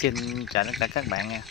Xin chào tất cả các bạn nha.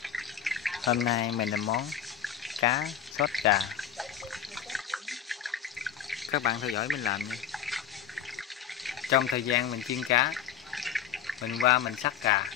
Hôm nay mình làm món cá sốt cà Các bạn theo dõi mình làm nha. Trong thời gian mình chiên cá Mình qua mình sắc cà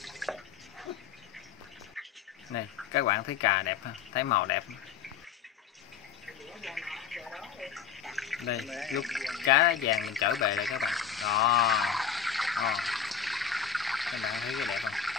Này các bạn thấy cà đẹp ha Thấy màu đẹp Đây lúc cá vàng mình trở về đây các bạn. Đó, Đó. Các bạn thấy cái đẹp không?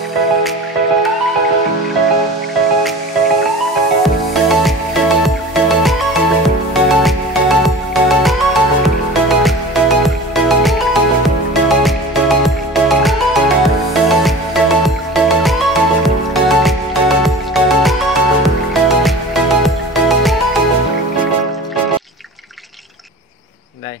Đây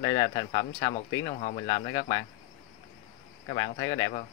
đây là thành phẩm sau một tiếng đồng hồ mình làm đấy các bạn. Các bạn thấy có đẹp không?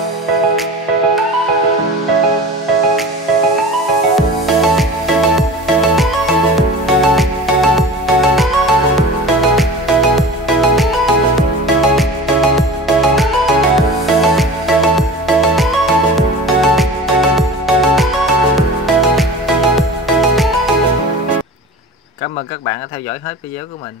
Cảm ơn các bạn đã theo dõi hết video của mình.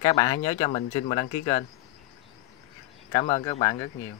Các bạn hãy nhớ cho mình xin một đăng ký kênh. Cảm ơn các bạn rất nhiều.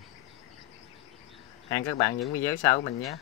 Hẹn các bạn những video sau của mình nhé.